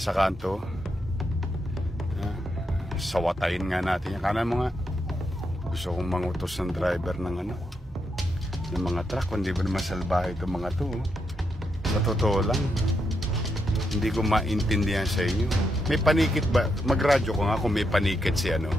sa kanto. Ah, sawatayin nga natin yan. Kanan mo nga. Gusto kong mangutos ng driver ng ano ng mga truck. Hindi ba naman salbahe itong mga to. oh. Sa totoo lang. Hindi ko maintindihan sa inyo. May panikit ba? Magradyo ko nga kung may panikit si ano.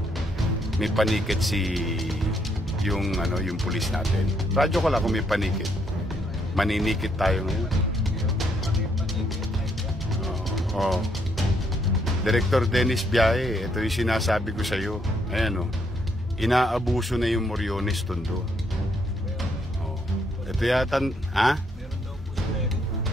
May panikit si yung ano yung pulis natin. Radyo ko lang kung may panikit. Maninikit tayo ngayon. Oh. oh. Director Dennis Biaye, ito yung sinasabi ko sa iyo. Ayan oh. Inaabuso na yung Moriones Tondo. Oh. Ito yata, ha?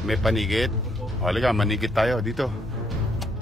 May panigit? O, halika, manigit tayo dito.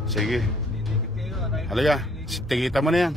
Sige. Halika, tigita mo na yan.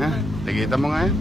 Ha? Tigita mo nga yan.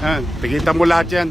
Ha? Tigita mo lahat yan.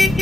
Buds,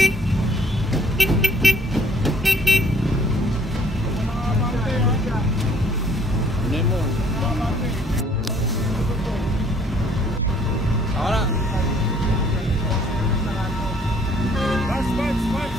buds, buds.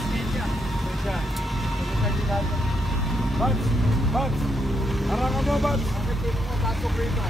Buds, buds. Harangan mo, buds. Bakit hindi mo pasok rito?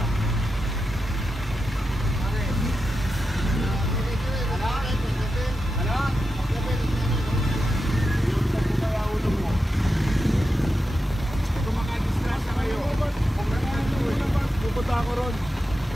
Pupunta ako ron.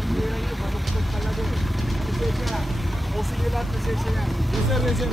Hindi lang yun, maluktot talaga eh. Lisensya. O sige lahat lisensya yan. Yes sir, yes sir.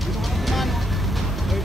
Dito ka naman. Ay.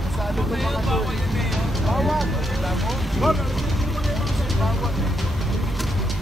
Pasado ko mga to. Bawal. Bawal. Bawal.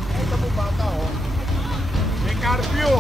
Ay, ito mo bata oh. May curfew.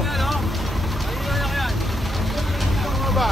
Ano nga ba?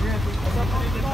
Sige, pasok mo dito.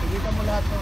Sige ka mo lahat to.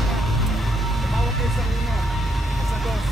Tumawag kayo sa una. Sa dos.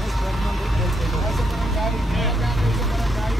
Dos, Fernando Poltelo. Sa barangay. Tumawag kayo sa barangay.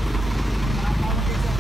Tumawag kayo sa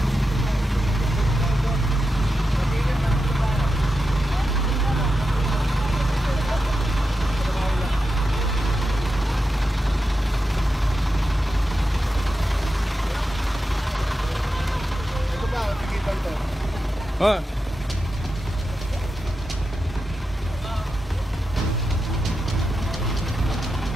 Ito ba, nakikita ito? Ah,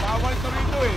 Bawal ito rito eh.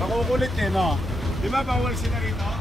Makukulit eh, no? Di ba bawal sila rito?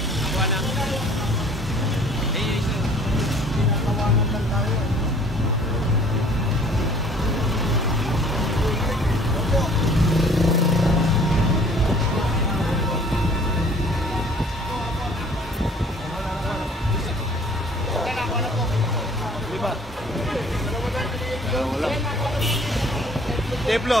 Teplo.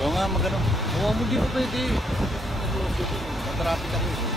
Oo nga, magano. Oo mo di pa pwede. Matrapit ako. eh.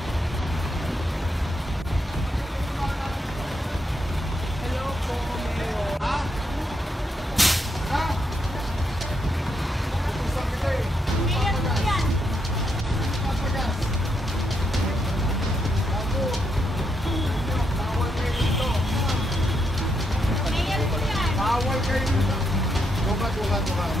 bago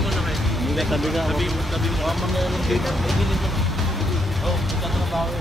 mo na kayo. Hindi tabi ka. Tabi mo, tabi mo. Ang mga anong dito. Oo, magkatrabaho.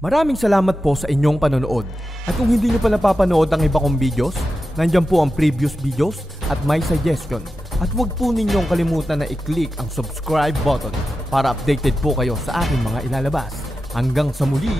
Maraming salamat po sa inyong panonood. At kung hindi nyo pa napapanood ang iba kong videos, nandyan po ang previous videos at my suggestion. At huwag po ninyong kalimutan na i-click ang subscribe button para updated po kayo sa aking mga ilalabas. Hanggang sa muli,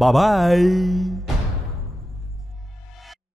bye-bye!